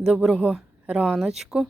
Доброго раночку,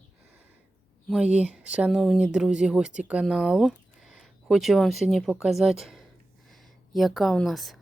мої шановні друзі, гості каналу. Хочу вам сьогодні показати, яка у нас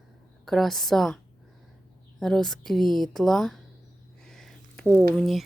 краса розквітла, повні,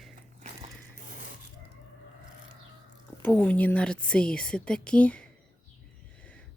повні нарциси такі,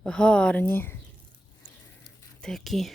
гарні, такі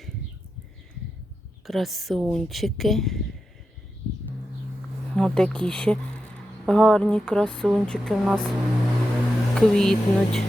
красунчики. Отакі ще гарні красунчики у нас квітнуть.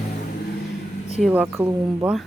Ціла клумба.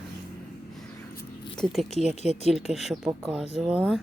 Це такі, як я тільки що показувала.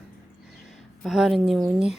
Гарнюні.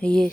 Є,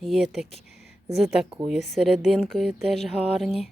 є такі за такою серединкою теж гарні.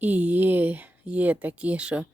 І є, є такі, що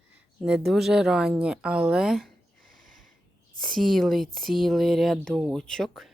не дуже ранні, але цілий-цілий рядочок.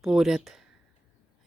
Поряд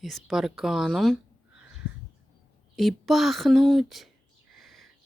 із парканом. І пахнуть.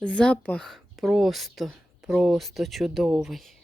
Запах просто, просто чудовий.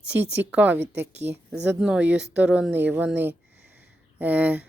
Ці цікаві такі. З одної сторони вони е,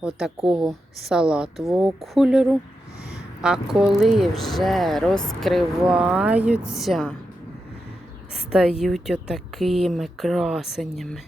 отакого салатового кольору. А коли вже розкриваються, стають отакими красеннями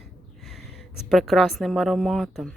з прекрасним ароматом.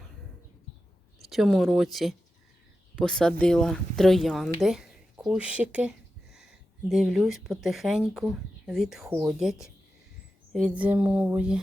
В цьому році посадила троянди, кущики. Дивлюсь, потихеньку відходять від зимової.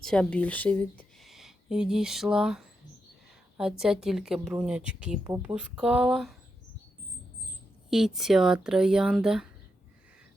Ця більше від, відійшла, а ця тільки брунячки попускала. І ця троянда,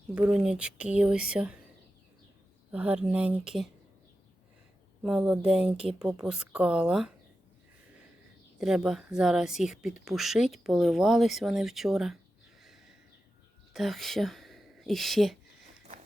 брунячки ось гарненькі молоденькі попускала. Треба зараз їх підпушити, поливались вони вчора. Так що іще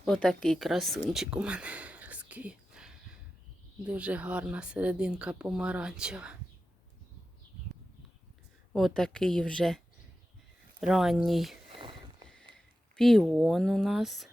отакий красунчик у мене розквів. Дуже гарна серединка помаранчева. Отакий вже ранній піон у нас.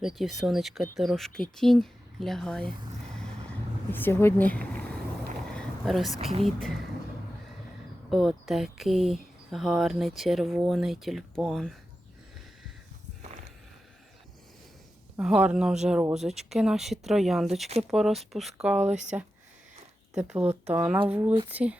Проти сонечка трошки тінь лягає. І сьогодні розквіт отакий гарний червоний тюльпан. Гарно вже розочки, наші трояндочки порозпускалися. Теплота на вулиці.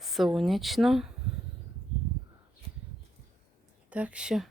Сонячно. Так що,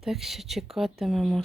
так що чекатимемо.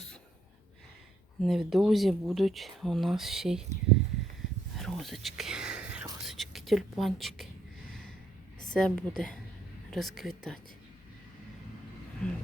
Невдовзі будуть у нас ще й розочки, розочки, тюльпанчики. Все буде розквітати.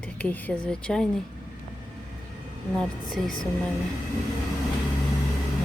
Такий ще звичайний нарцис у мене.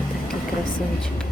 Ось такий красунчик.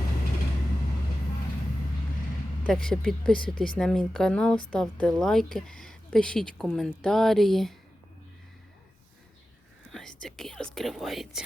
Так що підписуйтесь на мій канал, ставте лайки, пишіть коментарі. Ось такий розкривається.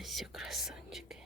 Ось красончики.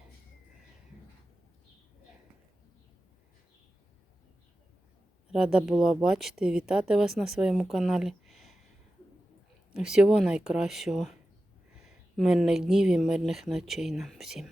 Рада була бачити вітати вас на своєму каналі. Всього найкращого. Мирних днів і мирних ночей нам всім.